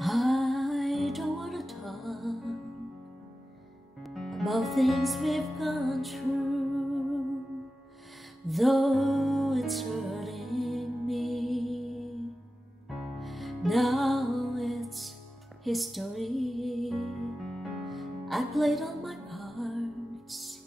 I don't want to talk about things we've gone through, though it's hurting me. Now it's history. I played all my cards,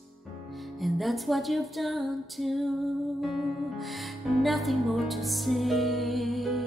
and that's what you've done too. Nothing more to say.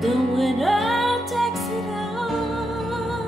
The winner takes it all.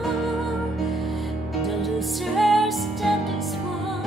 The loser standing small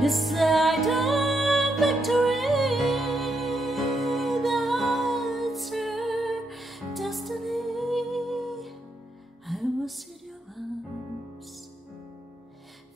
beside the victory. That's her destiny. I was in your arms,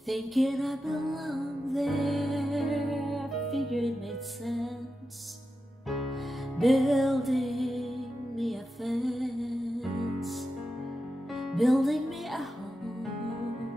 thinking I belong there. I figured it made sense, building building me a home,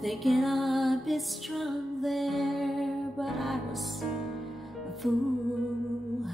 thinking I'd be strong there, but I was a fool.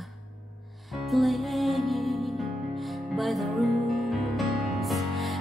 Playing by the rules.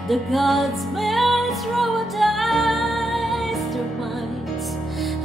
The gods may throw a dice, their minds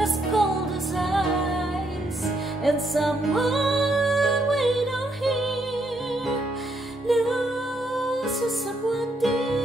as cold as ice, and someone we don't hear. Loses someone dear.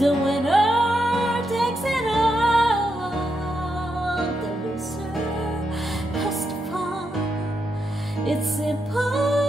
The winner takes it all, the loser has to fall. It's impossible.